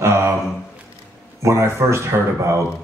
Um, when I first heard about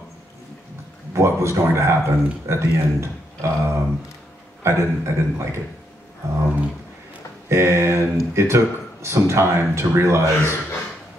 what was going to happen at the end, um, I didn't I didn't like it, um, and it took some time to realize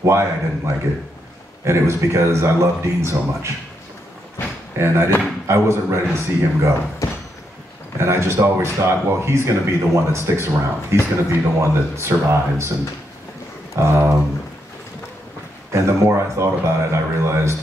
why I didn't like it, and it was because I loved Dean so much, and I didn't I wasn't ready to see him go, and I just always thought, well, he's going to be the one that sticks around. He's going to be the one that survives, and um, and the more I thought about it, I realized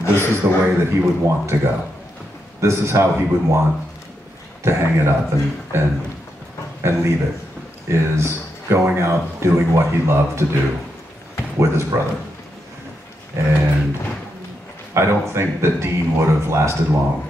this is the way that he would want to go. This is how he would want to hang it up and, and, and leave it, is going out doing what he loved to do with his brother. And I don't think that Dean would have lasted long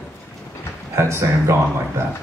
had Sam gone like that.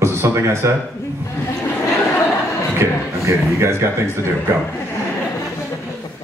Was it something I said? I'm kidding, I'm kidding. You guys got things to do, go.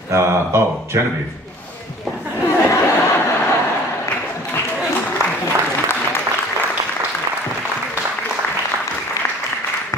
Uh, oh, Genevieve.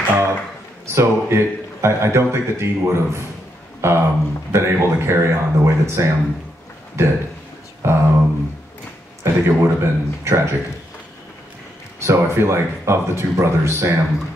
Uh, so it, I, I, don't think that Dean would have um, been able to carry on the way that Sam did. Um, I think it would have been tragic. So I feel like of the two brothers, Sam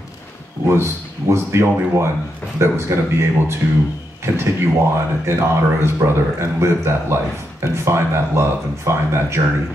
was was the only one that was going to be able to continue on in honor of his brother and live that life and find that love and find that journey.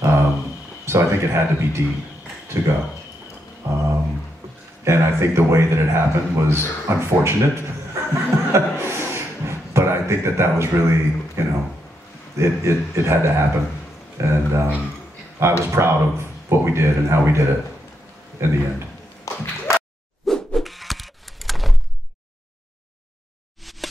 Um, so I think it had to be Dean to go. Um, and I think the way that it happened was unfortunate. but I think that that was really, you know, it, it, it had to happen. And um, I was proud of what we did and how we did it in the end.